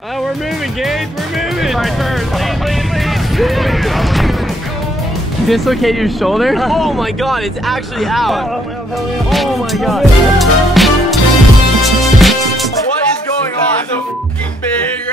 Oh, we're moving, Gage. We're moving. My turn. Lead, lead, lead. Dislocate your shoulder? Oh my god, it's actually out. Oh, oh my god. What is going on? big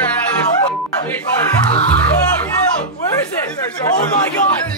Where is it? Oh my god!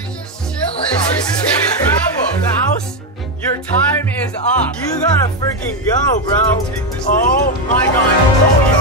The house, your time is up. You gotta freaking go, bro. Oh my god.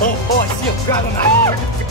Oh, oh, I see him. Grab him. Oh,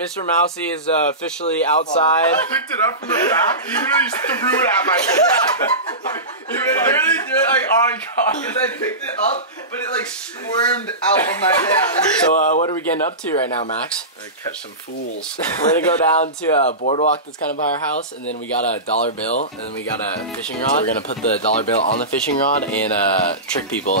Mr. Mousy is uh, officially outside. I picked it up from the back. You literally just threw it at my face. you literally did it like on card. Because I picked it up, but it like squirmed out of my hand. So, uh, what are we getting up to right now, Max? catch some fools. We're gonna go down to a boardwalk that's kind of by our house, and then we got a dollar bill, and then we got a fishing rod. So we're gonna put the dollar bill on the fishing rod and uh, trick people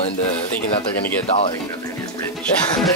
into thinking that they're gonna get a dollar.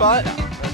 spot?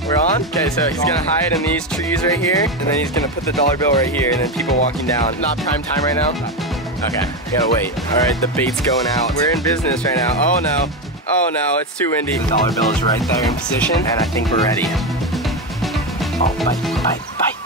We're on? Okay, so he's gonna hide in these trees right here, and then he's gonna put the dollar bill right here, and then people walking down. Not prime time right now? Okay, gotta wait. All right, the bait's going out. We're in business right now. Oh no, oh no, it's too windy. The dollar bill is right there in position, and I think we're ready. Oh, bite, bite, bite,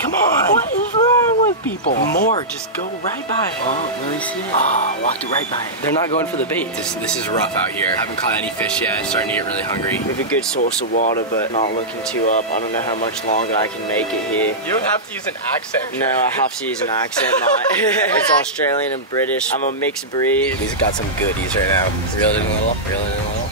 come on. What is wrong with people? More, just go right by it. Oh, really see it? Oh, walked right by it. They're not going for the bait. This, this is rough out here. Haven't caught any fish yet. Starting to get really hungry. We have a good source of water, but not looking too up. I don't know how much longer I can make it here. You don't have to use an accent. No, I have to use an accent. Not. it's Australian and British. I'm a mixed breed. He's got some goodies right now. Reel it in a little, reel it in a little.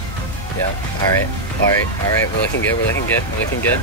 Yeah, all right, all right, all right. We're looking good, we're looking good, we're looking good.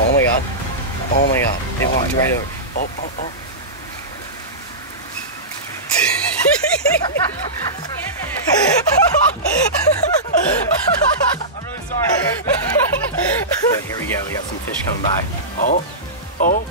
Oh my God, oh my God. They oh, walked right over. Oh, oh, oh. I'm really sorry. Good, here we go. We got some fish coming by. Oh, oh,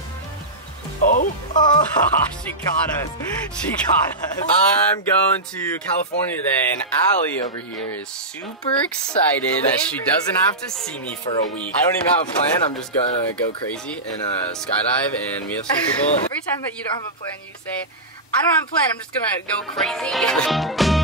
oh, oh, she caught us. She caught us. I'm going to California today, and Allie over here is super excited that she doesn't have to see me for a week. I don't even have a plan. I'm just gonna go crazy and uh, skydive and meet up some people. Every time that you don't have a plan, you say, I don't have a plan, I'm just gonna go crazy.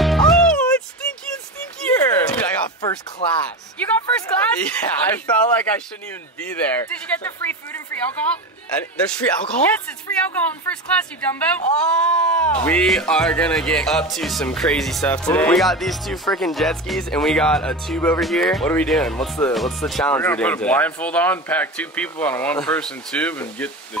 stinkier. Dude, I got first class. you got first class? Yeah, I felt like I shouldn't even be there. Did you get the free food and free alcohol? And there's free alcohol? Yes, it's free alcohol in first class, you dumbo. Oh! We are gonna get up to some crazy stuff today. We got these two freaking jet skis and we got a tube over here. What are we doing? What's the what's the challenge We're we're, gonna doing put a today? blindfold on, pack two people on a one-person tube, and get the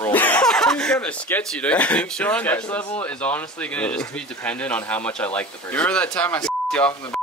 rolled. It's kind of sketchy, don't you think, Sean? Sketch level is honestly gonna just be dependent on how much I like the person. You remember that time I you off in the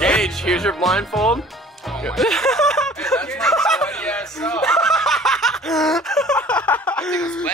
Gage, here's your blindfold. Hey, that's my sweaty ass sock.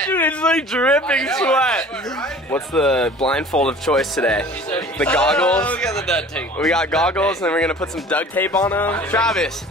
Dude, it's like dripping sweat. What's the blindfold of choice today? The goggles. Oh, Look at the duct tape. We got goggles and then we're gonna put some duct tape on them. Travis.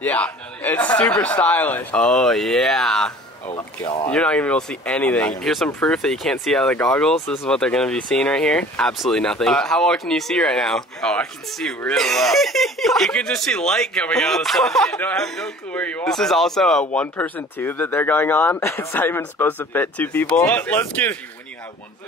Yeah, it's super stylish. Oh yeah. Oh god. You're not gonna be able to see anything. Here's some proof that you can't see out of the goggles. This is what they're gonna be seeing right here. Absolutely nothing. Uh, how well can you see right now? Oh, I can see real well. you can just see light coming out of the sun. You don't have no clue where you are. This is also a one-person tube that they're going on. It's not even supposed to fit two people. Let, us get.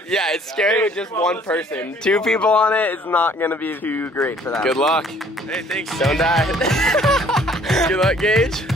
Yeah, it's scary with just one person. Two people on it is not gonna be too great for that. Good luck. Hey, thanks. Don't die. Good luck, Gage.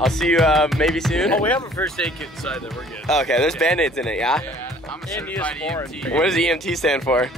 I'll see you uh, maybe soon. Oh, we have a first aid kit inside that we're good. Okay, there's band-aids in it, yeah? I'm a certified he is foreign. EMT. What does EMT stand for?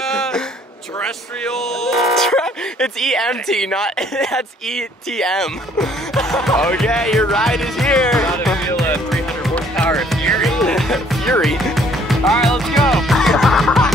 Uh, terrestrial. it's EMT, not that's ETM. okay, your ride is here. Gotta feel a 300 horsepower of fury. Fury. All right, let's go.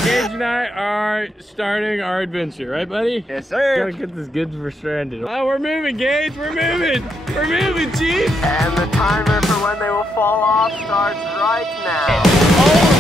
Gage and I are starting our adventure, right, buddy? Yes, sir. Gotta get this good for stranded. Oh, we're moving, Gage. We're moving. We're moving, Chief. And the timer for when they will fall off starts right now. Oh,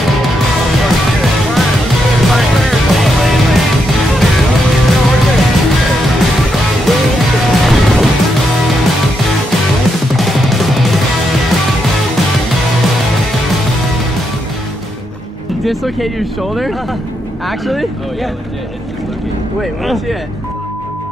Dislocate your shoulder? Actually? Oh yeah, legit. It's dislocated. Wait, let me see it.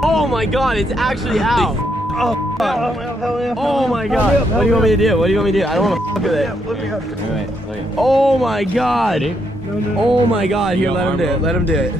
Oh my god, it's actually out. Oh my god. What do you want me to do? What do you want me to do? I don't want to fuck with it. Wait, wait, look Oh my god. Oh my god. Here, let him do it. Let him do it.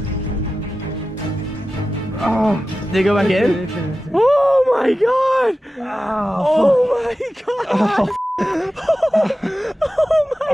Oh, did it go back in? Oh my god. Oh my god.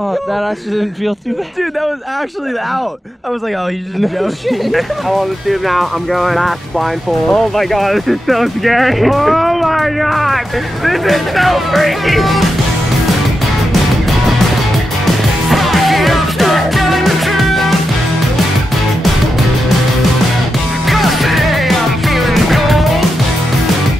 Oh that actually didn't feel too bad. Dude, that was actually out. I was like, oh, he's just joking. I'm on the tube now. I'm going mask blindfold. Oh my god, this is so scary. Oh my god, this is so freaky.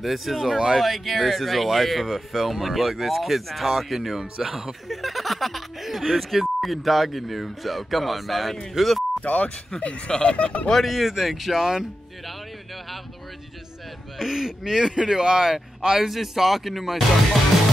This is a life. This is right a life here. of a filmer. Look this kid's snapping. talking to himself. this kid's fucking talking to himself. Come Bro, on, man. being- Who the f- talks to himself? what do you think, Sean? Dude, I don't even know half of the words you just said, but. Neither do I. I was just talking to myself.